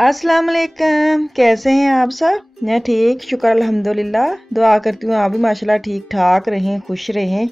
अस्सलाम वालेकुम। कैसे हैं आप सब? मैं ठीक, शुक्र, अल्हम्दुलिल्लाह। दुआ करती हूँ, आप भी माशाल्लाह ठीक ठाक रहें, खुश रहें।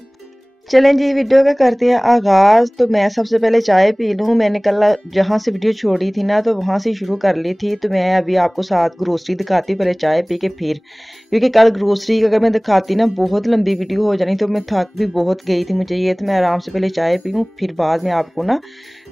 चलें जी वीडियो का करते हैं? आगाज़ तो मैं सबसे पहले चाय पी लूँ। मैंने कल जहाँ से वीडियो छोड़ी थी ना तो वहाँ से शुरू कर ली थी। तो मैं अभी आपको साथ ग्रोसरी दिखाती हूँ, पहले चाय पी के फिर। क्योंकि कल ग्रोसरी अगर मैं दिखाती ना, बहुत लंबी वीडियो हो जानी तो मैं थक भी बहुत गई थी मुझे ये। तो मैं आराम से पहले चाय पी फिर बाद में आपको ना,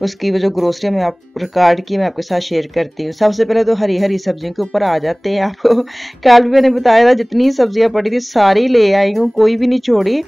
उसकी वो जो ग्रोसरी मैं आप रिकॉर्ड की, मैं आपके साथ शेयर करती हूँ। सबसे पहले तो हरी हरी सब्जियों के ऊपर आ जाते हैं आपको कल भी मैंने बताया था, जितनी सब्ज़ियाँ पड़ी थी, सारी ले आई हूँ, कोई भी नहीं छोड़ी।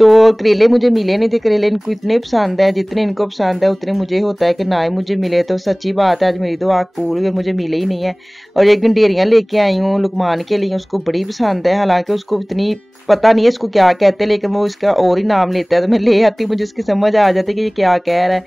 तो करेले मुझे मिले नहीं थे। करेले इनको इतने पसंद है, जितने इनको पसंद है, उतने मुझे होता है कि ना ही मुझे मिले। तो सच्ची बात है, आज मेरी तो आग पूरी हुई, मुझे मिले ही नहीं है। और एक गंडेरियाँ लेके आई हूँ, लुकमान के लिए, उसको बड़ी पसंद है। हालाँकि उसको इतनी पता नहीं है इसको क्या कहते हैं, लेकिन वो इसका और ही नाम लेता है। तो मैं ले आती, मुझे इसकी समझ आ जाती है कि ये क्या कह रहा है।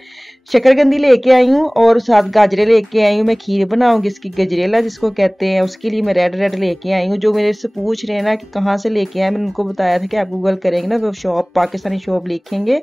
शकरकंदी लेके आई हूँ और साथ गाजरे लेके आई हूँ। मैं खीर बनाऊँगी इसकी, गजरेला जिसको कहते हैं, उसके लिए मैं रेड रेड लेके आई हूँ। जो मेरे से पूछ रहे हैं ना कि कहाँ से लेके आए, मैंने उनको बताया था कि आप गूगल करेंगे ना तो शॉप पाकिस्तानी शॉप लिखेंगे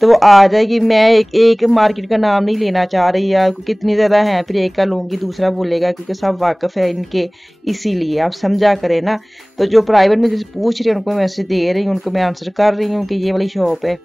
तो वो आ जाएगी। मैं एक एक मार्केट का नाम नहीं लेना चाह रही या क्योंकि इतनी ज़्यादा है, फिर एक का लूँगी, दूसरा बोलेगा, क्योंकि सब वाकफ़ है इनके, इसीलिए। आप समझा करें ना। तो जो प्राइवेट में जैसे पूछ रहे हैं, उनको मैसेज दे रही हूँ, उनको मैं आंसर कर रही हूँ कि ये वाली शॉप है।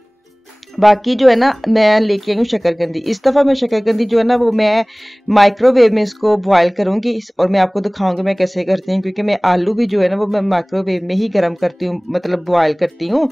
बाकी जो है ना, मैं लेके आई हूँ शकरकंदी। इस दफ़ा मैं शकरकंदी जो है ना, वो मैं माइक्रोवेव में इसको बॉयल करूँगी और मैं आपको दिखाऊँगी मैं कैसे करती हूँ, क्योंकि मैं आलू भी जो है ना, वो मैं माइक्रोवेव में ही गर्म करती हूँ मतलब बॉयल करती हूँ।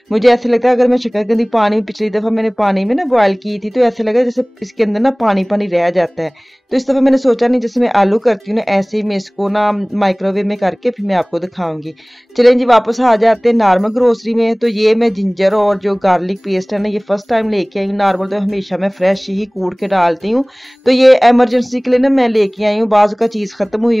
मुझे ऐसे लगता है, अगर मैं शकरकंदी पानी, पिछली दफ़ा मैंने पानी में ना बॉयल की थी तो ऐसे लगा जैसे इसके अंदर ना पानी पानी रह जाता है। तो इस दफ़ा मैंने सोचा नहीं, जैसे मैं आलू करती हूँ ना, ऐसे ही मैं इसको ना माइक्रोवेव में करके फिर मैं आपको दिखाऊँगी। चलें जी, वापस आ जाते हैं नॉर्मल ग्रोसरी में तो ये मैं जिंजर और जो गार्लिक पेस्ट है ना ये फ़र्स्ट टाइम लेके आई हूँ। नॉर्मल तो हमेशा मैं फ्रेश ही कूट के डालती हूँ। तो ये एमरजेंसी के लिए ना मैं लेके आई हूँ। बाजू का चीज़ ख़त्म हुई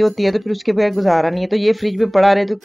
होती है तो फिर उसके बगैर गुजारा नहीं है। तो ये फ्रिज में पड़ा रहे तो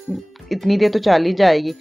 इतनी देर तो चल ही जाएगी।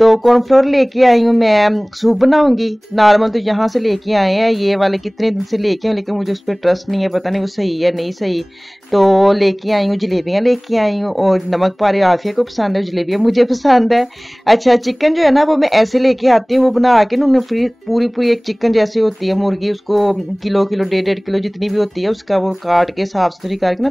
तो कॉर्नफ्लोर लेके आई हूँ मैं? सूप बनाऊँगी। नॉर्मल तो यहाँ से लेके आए हैं। ये वाले कितने दिन से लेके आए लेकिन मुझे उस पर ट्रस्ट नहीं है। पता नहीं वो सही है, नहीं सही। तो लेके आई हूँ, जलेबियाँ लेके आई हूँ और नमक पारे आफिया को पसंद है, जलेबियाँ मुझे पसंद है। अच्छा चिकन जो है ना, वो मैं ऐसे लेके आती हूँ, वो बना के ना उन्हें फ्री पूरी पूरी एक चिकन जैसी होती है, मुर्गी उसको किलो किलो डेढ़ डेढ़ किलो जितनी भी होती है, उसका वो काट के साफ़ सुथरी करके ना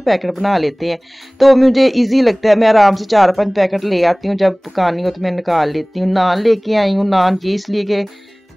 पैकेट बना लेते हैं। तो मुझे ईजी लगता है, मैं आराम से चार पाँच पैकेट ले आती हूँ, जब पकानी हो तो मैं निकाल लेती हूँ। नान लेके आई हूँ, नान ये इसलिए कि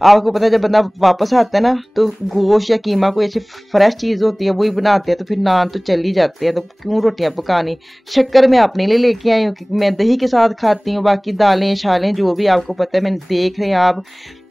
आपको पता है जब बंदा वापस आता है ना तो गोश्त या कीमा कोई ऐसी फ्रेश चीज़ होती है, वही बनाते हैं तो फिर नान तो चल ही जाते हैं तो क्यों रोटियाँ पकानी? शक्कर मैं अपने लिए लेके आई हूँ, क्योंकि मैं दही के साथ खाती हूँ, बाकी दालें, शालें, जो भी आपको पता है मैं देख रहे हैं आप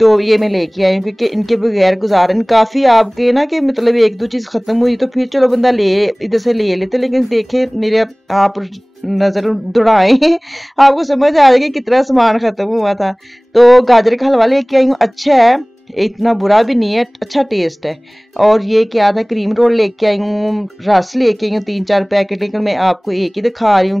तो ये मैं लेके आई हूँ, क्योंकि इनके बगैर गुजारन काफ़ी आपके ना कि मतलब एक दो चीज़ ख़त्म हुई तो फिर चलो बंदा ले, इधर से ले लेते लेकिन देखे मेरे आप नज़र दौड़ाए। आपको समझ आ जाएगी कितना सामान ख़त्म हुआ था। तो गाजर का हलवा लेके आई हूँ। अच्छा है, इतना बुरा भी नहीं है अच्छा टेस्ट है। और ये क्या था क्रीम रोल लेके आई हूँ, रस लेके आई हूँ तीन चार पैकेट लेकर। मैं आपको एक ही दिखा रही हूँ,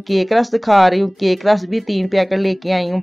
केक रस दिखा रही हूँ, केक रस भी तीन पैकेट लेके आई हूँ।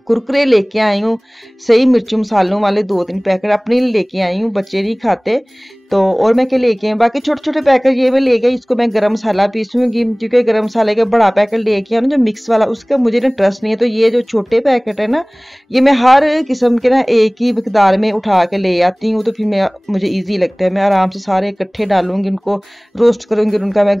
कुरकुरे लेके आई हूँ। सही मिर्च मसालों वाले दो तीन पैकेट अपने लिए लेके आई हूँ, बच्चे नहीं खाते। तो और मैं क्या लेके आई बाकी छोटे छोटे पैकेट ये मैं ले गई, इसको मैं गरम मसाला पीसूँगी क्योंकि गरम मसाले का बड़ा पैकेट लेके आया ना, जो मिक्स वाला, उसका मुझे ना ट्रस्ट नहीं है। तो ये जो छोटे पैकेट है ना, ये मैं हर किस्म के ना एक ही मकदार में उठा के ले आती हूँ तो फिर मैं, मुझे ईजी लगता है। मैं आराम से सारे इकट्ठे डालूँगी उनको रोस्ट करूँगी उनका मैं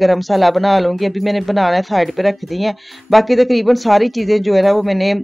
गर्म मसाला बना लूँगी। अभी मैंने बनाना है साइड पर रख दी है। बाकी तकरीबन सारी चीज़ें जो है ना, वो मैंने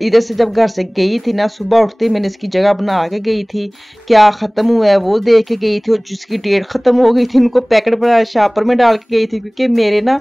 इधर से जब घर से गई थी ना, सुबह उठते मैंने इसकी जगह बना के गई थी। क्या ख़त्म हुआ है वो देख के गई थी और जिसकी डेट ख़त्म हो गई थी उनको पैकेट बना शापर में डाल के गई थी। क्योंकि मेरे ना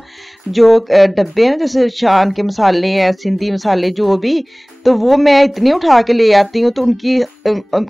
जो डब्बे हैं ना, जैसे शान के मसाले हैं, सिंधी मसाले, जो भी तो वो मैं इतने उठा के ले आती हूँ तो उनकी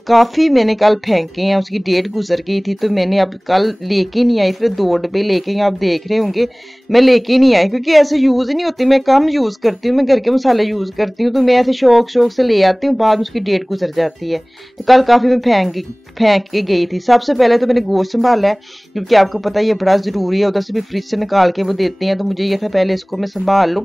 काफ़ी मैंने कल फेंके हैं, उसकी डेट गुजर गई थी तो मैंने अब कल लेके नहीं आई, फिर दो डब्बे लेके आप देख रहे होंगे, मैं लेके नहीं आई। क्योंकि ऐसे यूज़ ही नहीं होती, मैं कम यूज़ करती हूँ, मैं घर के मसाले यूज़ करती हूँ तो मैं ऐसे शौक शौक से ले आती हूँ, बाद में उसकी डेट गुजर जाती है। तो कल काफ़ी मैं फेंक फेंक के गई थी। सबसे पहले तो मैंने गोश्त संभाला है, क्योंकि आपको पता है ये बड़ा ज़रूरी है, उधर से भी फ्रिज से निकाल के वो देते हैं तो मुझे ये था पहले इसको मैं संभाल लूँ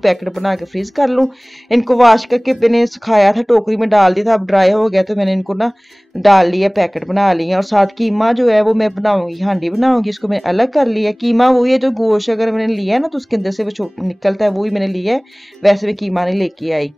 पैकेट बना के फ्रीज कर लूँ। इनको वॉश करके मैंने सुखाया था, टोकरी में डाल दिया था। अब ड्राई हो गया तो मैंने इनको ना डाल लिया पैकेट बना लिया। और साथ कीमा जो है, वो मैं बनाऊँगी, हांडी बनाऊँगी, इसको मैंने अलग कर लिया कीमा वही है जो गोश्त अगर मैंने लिया है ना तो उसके अंदर से वो निकलता है वो ही मैंने लिया है। वैसे भी कीमा नहीं लेके आई।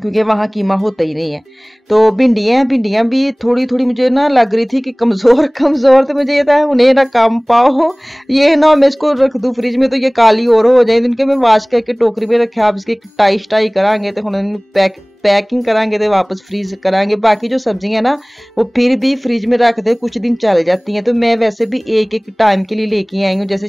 क्योंकि वहाँ कीमा होता ही नहीं है। तो भिंडियाँ भिंडियाँ भी थोड़ी थोड़ी मुझे ना लग रही थी कि कमज़ोर कमज़ोर तो मुझे ये था, उन्हें ना कम पाओ, ये ना मैं इसको रख दूँ फ्रिज में तो ये काली और हो जाए, इनके मैं वाश करके टोकरी में रखे, आप इसकी टाई शटाई करांगे तो हम पैक पैकिंग करांगे तो वापस फ्रीज करांगे। बाकी जो सब्ज़ियाँ ना, वो फिर भी फ्रिज में रख दे, कुछ दिन चल जाती हैं। तो मैं वैसे भी एक एक टाइम के लिए लेके आई हूँ, जैसे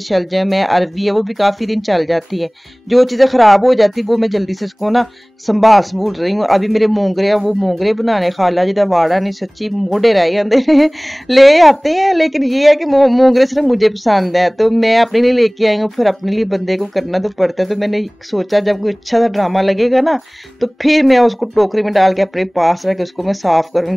शलजम है, अरवी है, वो भी काफ़ी दिन चल जाती है। जो चीज़ें ख़राब हो जाती, वो मैं जल्दी से उसको ना संभाल संभूल रही हूँ। अभी मेरे मोंगरे हैं, वो मोंगरे बनाने खाला, जिदा वाड़ा नहीं, सच्ची मोढ़े रह जाते ले आते हैं, लेकिन ये है कि मोंगरे सिर्फ़ मुझे पसंद है। तो मैं अपने लिए लेके आई हूँ, फिर अपने लिए बंदे को करना तो पड़ता है। तो मैंने सोचा, जब कोई अच्छा सा ड्रामा लगेगा ना तो फिर मैं उसको उसको टोकरी में डाल के अपने पास रख के उसको मैं साफ़ करूँगी,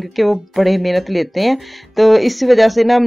क्योंकि वो बड़े मेहनत लेते हैं। तो इस वजह से ना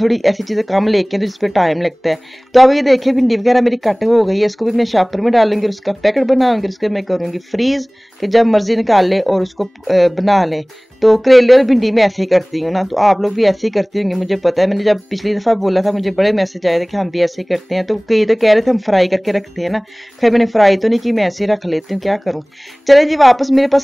थोड़ी ऐसी चीज़ें कम लेके तो जिस पर टाइम लगता है। तो अब ये देखिए, भिंडी वगैरह मेरी कट हो गई है, इसको भी मैं शापर में डालूँगी और उसका पैकेट बनाऊँगी उसके मैं करूँगी फ्रीज़ कि जब मर्ज़ी निकाल लें और उसको बना लें। तो करेले और भिंडी में ऐसे ही करती हूँ ना तो आप लोग भी ऐसे ही करती होंगे, मुझे पता है। मैंने जब पिछली दफ़ा बोला था, मुझे बड़े मैसेज आए थे कि हम भी ऐसे ही करते हैं। तो कई तो कह रहे थे, हम फ्राई करके रखते हैं ना। खैर, मैंने फ्राई तो नहीं की, मैं ऐसे ही रख लेती हूँ, क्या करूँ? चले जी, वापस मेरे पास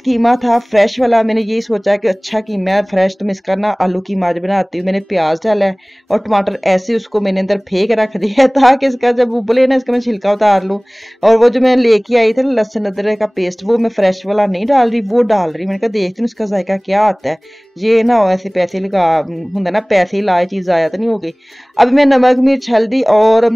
कीमा था फ्रेश वाला मैंने यही सोचा कि अच्छा कीमा है फ्रेश तो मैं इसका ना आलू कीमा बनाती हूँ, मैंने प्याज डाला है और टमाटर ऐसे उसको मैंने अंदर फेंक रख दिया है ताकि इसका जब उबले ना, इसका मैं छिलका उतार लूँ। और वो जो मैं लेके आई थी ना, लहसन अदरक का पेस्ट वो मैं फ्रेश वाला नहीं डाल रही, वो डाल रही मैंने कहा देखती हूँ उसका जायका क्या आता है? ये ना हो, ऐसे पैसे लगा होंगे ना, पैसे ही लाए, चीज़ आया तो नहीं हो गई। अभी मैं नमक, मिर्च, हल्दी और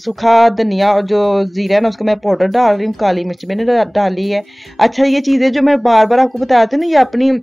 सूखा धनिया और जो जीरा है ना, उसका मैं पाउडर डाल रही हूँ, काली मिर्च मैंने डाली है। अच्छा ये चीज़ें जो मैं बार बार आपको बताती हूँ ना, ये अपनी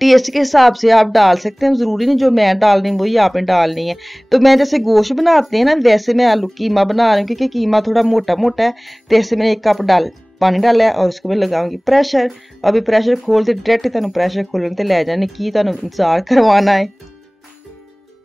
टेस्ट के हिसाब से आप डाल सकते हैं। ज़रूरी नहीं जो मैं डाल रही हूँ वही आपने डालनी है। तो मैं जैसे गोश्त बनाते हैं ना, वैसे मैं आलू कीमा बना रही हूँ, क्योंकि कीमा थोड़ा मोटा मोटा है तो ऐसे मैंने एक कप डाल, पानी डाला और उसको मैं लगाऊँगी। प्रेशर अभी प्रेशर खोलते डायरेक्ट तुम प्रेशर खोलने ले जाने, की तुम इंतज़ार करवाना है।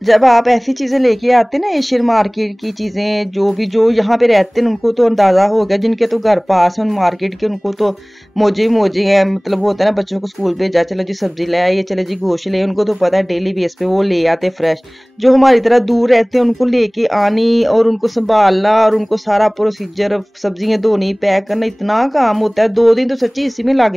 जब आप ऐसी चीज़ें लेके आते ना एशियन मार्केट की चीज़ें, जो भी, जो यहाँ पे रहते हैं, उनको तो अंदाज़ा हो गया, जिनके तो घर पास हैं, उन मार्केट के, उनको तो मोजे मोजे हैं। मतलब होता है ना, बच्चों को स्कूल भेजा, चलो जी सब्ज़ी ले आइए, चले जी गोश्त ले उनको तो पता है डेली बेस पे वो ले आते फ्रेश जो हमारी तरह दूर रहते हैं, उनको लेके आनी और उनको संभालना और उनको सारा प्रोसीजर सब्ज़ियाँ धोनी पैक करना, इतना काम होता है। दो दिन तो सच्ची इसी में लग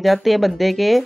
जाते हैं बंदे के,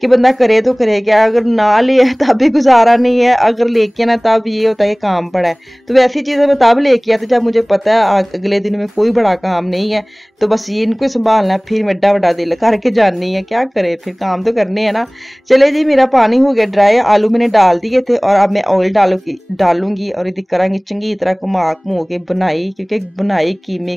कि बंदा करे तो करे क्या अगर ना ले तब भी गुजारा नहीं है, अगर लेके ना तब ये होता है काम पड़ा है। तो वैसी चीज़ें मैं तब लेके आती जब मुझे पता है अगले दिन में कोई बड़ा काम नहीं है तो बस ये इनको संभालना है, फिर मेडा बड़ा दिल करके जानी है, क्या करे? फिर काम तो करने हैं ना। चले जी, मेरा पानी हो गया ड्राई आलू मैंने डाल दिए थे और अब मैं ऑयल डालूँगी डालूँगी और यदि करेंगे, चंगी तरह घुमा घमू के बनाई, क्योंकि बनाई कीमे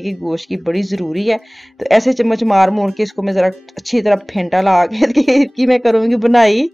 की गोश्त की बड़ी ज़रूरी है। तो ऐसे चम्मच मार मोड़ के इसको मैं ज़रा अच्छी तरह फेंटा ला के, की मैं करूँगी बनाई।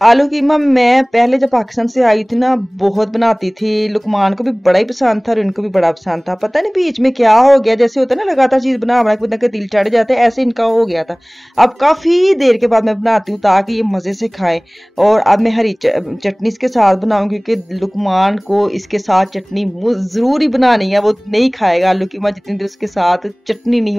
आलू कीमा मैं पहले जब पाकिस्तान से आई थी ना, बहुत बनाती थी। लुकमान को भी बड़ा ही पसंद था और इनको भी बड़ा पसंद था। पता नहीं बीच में क्या हो गया, जैसे होता है ना, लगातार चीज़ बना बना के के दिल चढ़ जाते ऐसे इनका हो गया था। अब काफ़ी देर के बाद मैं बनाती हूँ ताकि ये मज़े से खाएँ। और अब मैं हरी चटनी इसके साथ बनाऊँ, क्योंकि लुकमान को इसके साथ चटनी ज़रूरी बनानी है, वो नहीं खाएगा। आलू कीमा जितनी देर उसके साथ चटनी नहीं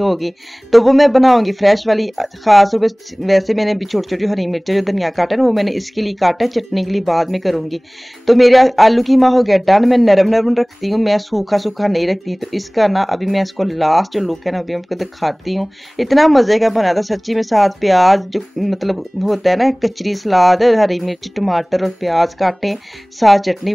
होगी तो वो मैं बनाऊँगी। फ्रेश वाली, ख़ास पर वैसे मैंने भी छोटी छोटी हरी मिर्चें जो धनिया काटा ना वो मैंने इसके लिए काटा चटनी के लिए बाद में करूँगी। तो मेरे आलू की माँ हो गया डन मैं नरम नरम रखती हूँ, मैं सूखा सूखा नहीं रखती। तो इसका ना अभी मैं इसको लास्ट जो लुक है ना, अभी आपको दिखाती हूँ। इतना मज़े का बना था सच्ची में साथ प्याज जो मतलब होता है ना, कचरी सलाद, हरी मिर्च, टमाटर और प्याज काटें, साथ चटनी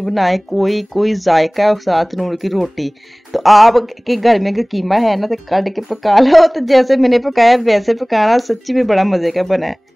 बनाए, कोई कोई जायका और साथ नूर की रोटी। तो आप के घर में अगर कीमा है ना तो कट के पका लो तो जैसे मैंने पकाया, वैसे पकाना, सच्ची में बड़ा मज़े का बना है।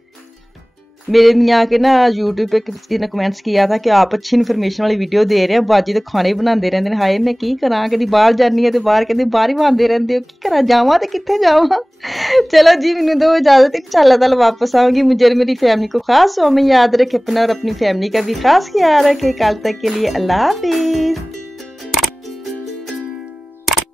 मेरे मियाँ के ना यूट्यूब पे किसी ने कमेंट्स किया था कि आप अच्छी इन्फॉर्मेशन वाली वीडियो दे रहे हैं, बाजी तो खाने बनाते रहते हैं हाय, मैं की करा? कभी बाहर जानी है तो बाहर कहते बाहर ही बनाते रहते हो। की करा? जावा तो कितने जावा? चलो जी, मैंने दो इजाज़त चल ताला वापस आऊँगी। मुझे और मेरी फैमिली को खास हो में याद रखे अपना और अपनी फैमिली का भी खास ख्याल रखे। कल तक के लिए अल्लाह हाफिज़।